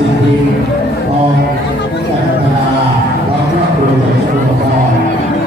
สิทธิ์ทองจันทนาพระครอบครัวจากชลบุรี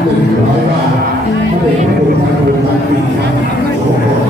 หนึ่งร้อยบาทพระเดชพระคุณทางคุณพันปีโสพล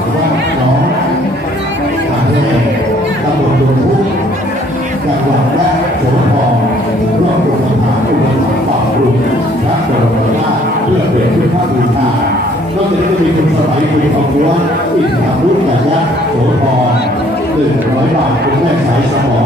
หรือว่าน้องทางแรกตำบลดงพุกจังหวัดแรกโสธรร่วมกับสถานอุปถัมภ์ปรับปรุงพระบรมราชเพื่อเป็นพุทธบูชานอกจากนี้ก็มีคุณสมัยคุณทองล้วนอินทรรุ่นกัญญาโสธรหนึ่งร้อยบาทคุณแม่สายสมรพ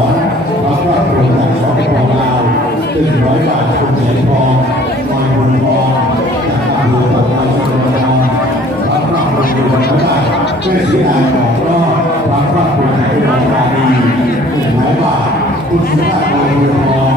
หนึ่งร้อยบาทคุณแสนทองมอยบุญทองจากอำเภอปากพนังจังหวัดนครพระครอบครัวคุณร้อยบาทแม่สีดาหนองรอดพระครอบครัวจากอุดรธานีหนึ่งร้อยบาทคุณสุภาพบริทอง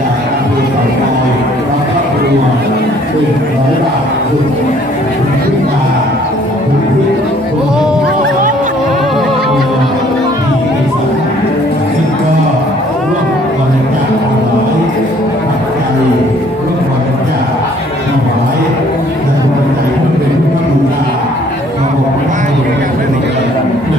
จากอำเภอเต่างอยรับครอบครัวหนึ่งร้อยบาทคุณ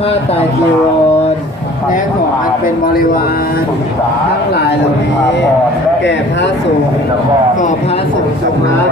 ผ้าไตรจีวรและของอันเป็นบริวารทั้งหลายเหล่านี้ แก่พระสงฆ์ขอพระสงฆ์จงรับ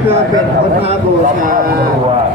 เพื่อเป็นพุทธบูชา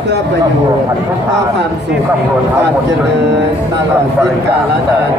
เพื่อประโยชน์เพื่อความสุขความเจริญตลอดสิ้นกาลนานเถิด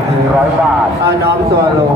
เอาน้อมตัวลง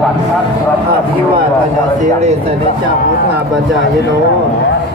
อภิวาทนาสิริสนิจังมุทธาปจายโน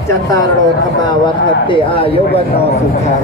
จัตารโรธรรมาวัฏติอายุวันโนสุขัง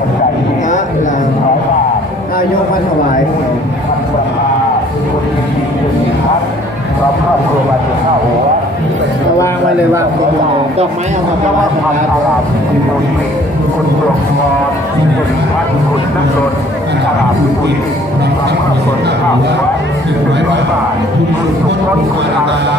พระลาอายุพันถวายเราครอบครัวมางข้าวหัวก็วางไว้เลยวางบนเลยดอกไม้เอามาเพระวาว่างบนทำอาลาบคุณคุณปลวกทอคุณพัดคุณนักดนอาลาบคุณเราครอบครัวข้าวหัวหนึ่งร้อยบาทคุณสุพจน์คุณอาดา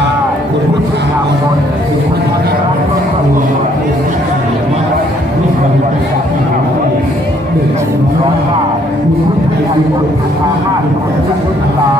คุณอามาศคุณจันทุตา